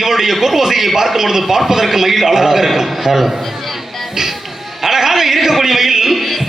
இவருடைய குர்வசையை பார்க்கும் பொழுது பார்ப்பதற்கு மயில் அழகாக இருக்கும். அழகாக இருக்கக்கூடிய மயில்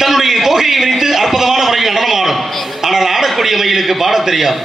தன்னுடைய தோகையை விரித்து அற்புதமான முறையில் நடனமாடும் ஆனால் ஆடக்கூடிய மயிலுக்கு பாடத் தெரியாது.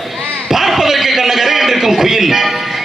பார்ப்பதற்கு கண்ணகரை என்றிருக்கும் குயில்.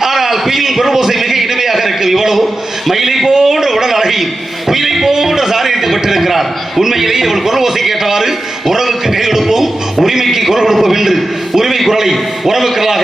ஆனால் குயிலின் குரவோசை மிக இனிமையாக இருக்கும். இவ்வளவு மயிலை போன்ற உடல் அழகையும் குயிலை போன்ற சாரியத்தை பெற்றிருக்கிறார். உண்மையிலேயே இவள் குரவோசை கேட்டவாறு உறவுக்கு கை கொடுப்போம் உரிமைக்கு குரல் கொடுப்போம் என்று உரிமை குரலை உறவுக்களாக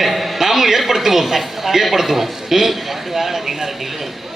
ஏற்படுத்துவோம். ஏற்படுத்துவோம்.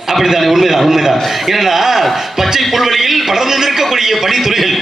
அப்படித்தானே? உண்மைதான் உண்மைதான். ஏனென்றால் பச்சை புல்வெளியில் படர்ந்து நிற்கக்கூடிய பனித்துளிகள்.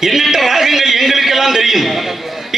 எண்ணற்ற ராகங்கள் எங்களுக்கெல்லாம் தெரியும்.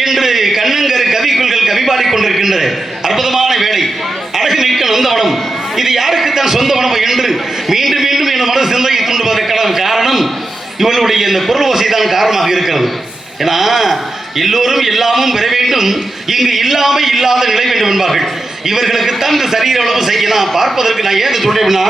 என்று கண்ணங்கரு கவிக்குள்கள் கவி பாடிக் அற்புதமான வேலை அழகு மிக்க நந்தவனம். இது யாருக்குத்தான் சொந்த வனம் என்று மீண்டும் மீண்டும் என் மனது சிந்தனை தூண்டுவதற்கான காரணம் இவளுடைய இந்த குரல் ஓசை தான் காரணமாக இருக்கிறது. ஏன்னா எல்லோரும் எல்லாமும் பெற வேண்டும். இங்கு இல்லாமை இல்லாத நிலை வேண்டும் என்பார்கள். இவர்களுக்கு தான் இந்த சரீர அளவு செய்யலாம் பார்ப்பதற்கு நான் ஏன் சொல்றேன்னா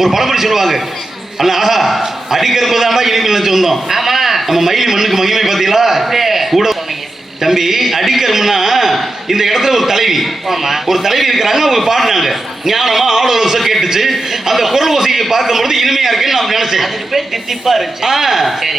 ஒரு பழமொழி சொல்லுவாங்க. அண்ணா ஆஹா அடிக்கரும்பு தாண்டா இனிமேல் சொந்தம் நம்ம மயிலி மண்ணுக்கு மகிமை பார்த்தீங்களா. கூட. தம்பி அடிக்கரும்புனா இந்த இடத்துல ஒரு தலைவி. ஒரு தலைவி இருக்கிறாங்க அவங்க பாடினாங்க ஞானமா ஆடோரசம் கேட்டுச்சு. அந்த குரல் ஓசையை பார்க்கும்பொழுது இனிமையா இருக்குன்னு நான் நினைச்சேன். தித்திப்பா இருந்துச்சு.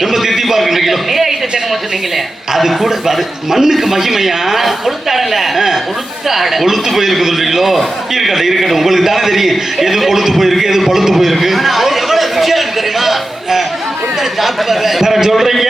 ரொம்ப தித்திப்பா இருக்கு அது கூட அது மண்ணுக்கு மகிமையா? கொளுத்தாடல. கொளுத்து போயிருக்கு சொல்றீங்களோ? இருக்கட்டும் இருக்கட்டும். உங்களுக்கு தானே தெரியும். எது கொளுத்து போயிருக்கு எது பழுத்து போயிருக்கு? சொல்றீங்க?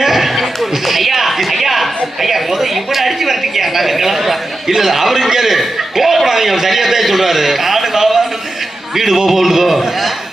இல்ல இல்ல அவரு இருக்காரு கோபப்படாதீங்க சரியா தான் சொல்றாரு. வீடு போக போகுதோ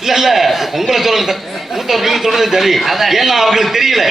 இல்ல இல்ல உங்களை சொல்றது மூத்தவர் நீங்க சொல்றது சரி. அதான். ஏன்னா அவங்களுக்கு தெரியல.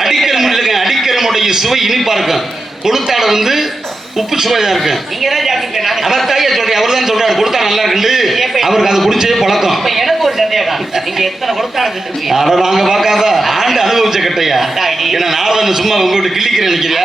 அடிக்கிற முடியலங்க அடிக்கிறமுடைய சுவை இனிப்பா இருக்கும். கொடுத்தாட வந்து உப்பு சுவை தான் இருக்கும். நீங்க தான் சாப்பிட்டீங்க நாங்க அவர் தாயே சொல்றேன் அவர் தான் சொல்றாரு கொடுத்தா நல்லா இருக்குண்டு அவருக்கு அதை குடிச்சே பழக்கம் இப்ப எனக்கு ஒரு சந்தேகம் நீங்க எத்தனை கொளுத்தாட திட்டுவீங்க. அட நாங்க பார்க்காத. ஆண்டு அனுபவிச்ச கட்டையா. ஏன்னா நாரதன் சும்மா உங்க வீட்டு கிள்ளிக்கிறேன் நினைக்கிறியா.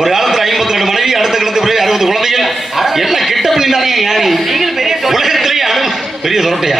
ஒரு காலத்துல ஐம்பத்தி ரெண்டு மனைவி அடுத்த காலத்து பிறகு அறுபது குழந்தைகள். என்ன கெட்ட பண்ணிட்டானே ஞானி? உலகத்திலேயே அனு பெரிய சொரட்டையா?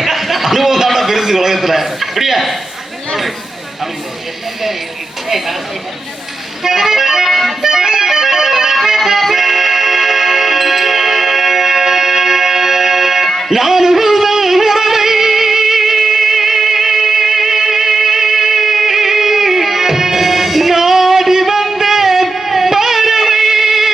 அனுபவம் தாண்டா பெருசு உலகத்துல. அப்படியா?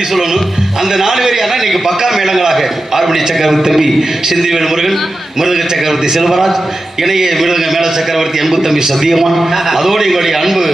திருப்பி சொல்லணும். அந்த நாலு பேர் யாரா இன்னைக்கு பக்கா மேளங்களாக ஆறுமணி சக்கரவர்த்தி தம்பி செந்தில்வேல் முருகன் மிருதக சக்கரவர்த்தி செல்வராஜ் இணைய மிருதக மேல சக்கரவர்த்தி அன்பு தம்பி சத்தியமா அதோடு எங்களுடைய அன்பு.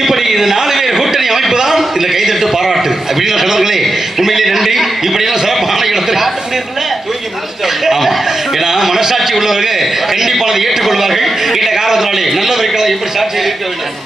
இப்படி இந்த நாலு பேர் கூட்டணி அமைப்பு தான் இந்த கைதட்டு பாராட்டு. அப்படின்னு சொல்லுங்களே உண்மையிலே நன்றி. இப்படியெல்லாம் சிறப்பான இடத்துல. ஏன்னா மனசாட்சி உள்ளவர்கள் கண்டிப்பாக ஏற்றுக்கொள்வார்கள். இந்த காரணத்தினாலே நல்ல எப்படி சாட்சி இருக்க வேண்டும்?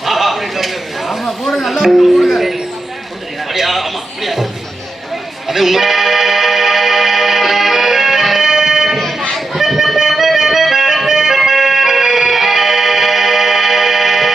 அதே உண்மை.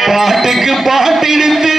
பாட்டுக்கு பாட்டு இருந்து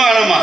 வேணாமா?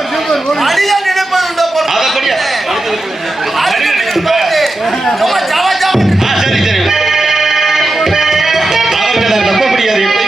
சரி சரி. அவர்களை நான் நம்ப முடியாது எப்படி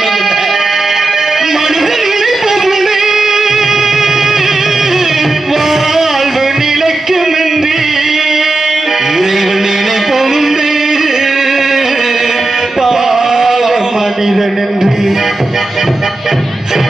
மனிதன் என்று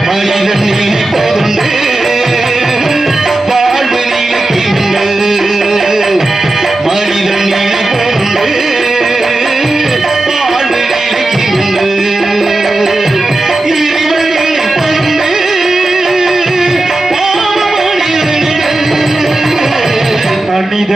மனிதன் போதுண்டு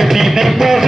que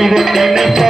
ne ne ne ne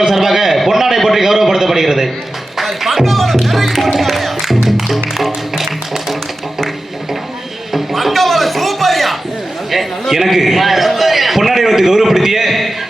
அவர்கள் சார்பாக பொன்னாடை போற்றி கௌரவப்படுத்தப்படுகிறது. எனக்கு பொன்னாடை வைத்து கௌரவப்படுத்திய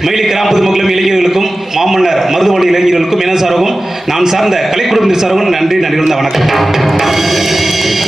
மயிலி கிராம பொதுமக்களும் இளைஞர்களுக்கும் மாமன்னர் மருதுபாண்டி இளைஞர்களுக்கும் என சார்பும் நான் சார்ந்த கலைக்குடும்பத்தின் சார்பும் நன்றி நன்றி வணக்கம்.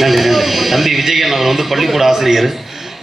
நன்றி நன்றி. தம்பி விஜயன் அவர் வந்து பள்ளிக்கூட ஆசிரியர்.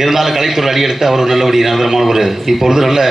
இருந்தாலும் கலைத்துறை அடியெடுத்து அவர் ஒரு நல்லபடி நிரந்தரமான ஒரு இப்பொழுது நல்ல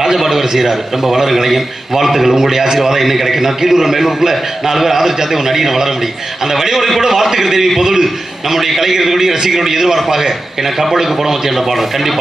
ராஜபாடுவர் செய்கிறார் ரொம்ப வளரும் கலைஞன். வாழ்த்துக்கள். உங்களுடைய ஆசீர்வாதம் என்ன கிடைக்கும். நான் கீழூர் மேலூருக்குள்ள நாலு பேர் ஆதரிச்சாதே ஒரு நடிகனை வளர முடியும். அந்த வழிமுறை கூட வாழ்த்துக்கள் தெரிவிப்பதோடு நம்முடைய கலைஞர்களுடைய ரசிகர்களுடைய எதிர்பார்ப்பாக என்ன கப்பலுக்கு படம் வச்சு பாடல். கடைசியில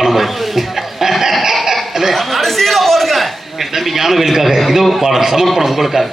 போடுங்க. என் தம்பி ஞானவேலுக்காக இதோ பாடல். சமர்ப்பணம் உங்களுக்காக.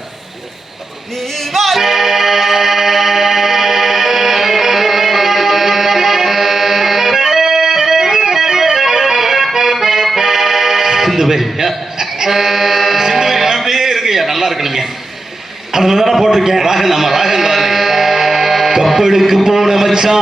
கப்பலுக்கு போன வச்சா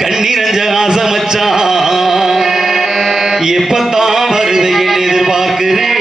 கண்ணீரஞ்ச ஆசை மச்சான் எப்பத்தான் வருதையில் எதிர்பார்க்கிறேன்.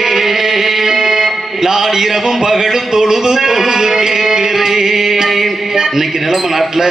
நான் இரவும் பகலும் தொழுது தொழுது கேட்கிறேன். இன்னைக்கு நிலம நாட்டில்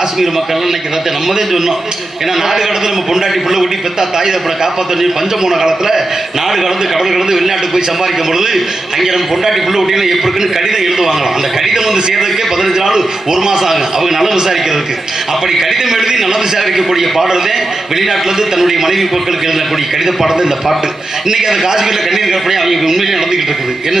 காஷ்மீர் மக்கள்லாம் இன்னைக்கு சத்தியம் நம்மதே சொன்னோம். ஏன்னா நாடு கடந்து நம்ம பொண்டாட்டி புள்ள குட்டி பெத்தா தாய் தப்பனை காப்பாற்றணும் பஞ்சம் போன காலத்தில் நாடு கடந்து கடல் கடந்து வெளிநாட்டுக்கு போய் சம்பாதிக்கும் பொழுது அங்கே நம்ம பொண்டாட்டி புள்ள குட்டிலாம் எப்படி இருக்குன்னு கடிதம் எழுதுவாங்களாம். அந்த கடிதம் வந்து சேர்றதுக்கே பதினஞ்சு நாள் ஒரு மாதம் ஆகும். அவங்க நலம் விசாரிக்கிறதுக்கு. அப்படி கடிதம் எழுதி நல்ல விசாரிக்கக்கூடிய பாடல் தான் வெளிநாட்டிலேருந்து தன்னுடைய மனைவி மக்களுக்கு எழுதக்கூடிய கடித பாடல் இந்த பாட்டு. இன்னைக்கு அந்த காஷ்மீரில் கண்ணீர் கற்பனை அவங்க உண்மையிலே நடந்துகிட்டு இருக்குது. என்ன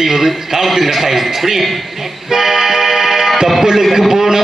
செய்வது? காலத்தின் கட்டாயம். புரியும் கப்பலுக்கு போன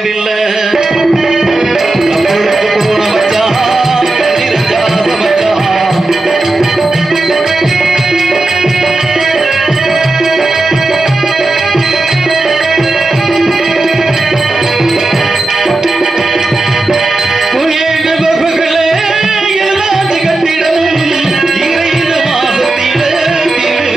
بالله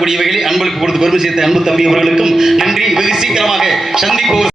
தரக்கூடியவைகளை அன்பளுக்கு கொடுத்து பெருமை சேர்த்த அன்பு தம்பி அவர்களுக்கும் நன்றி. வெகு சீக்கிரமாக சந்திப்போம்.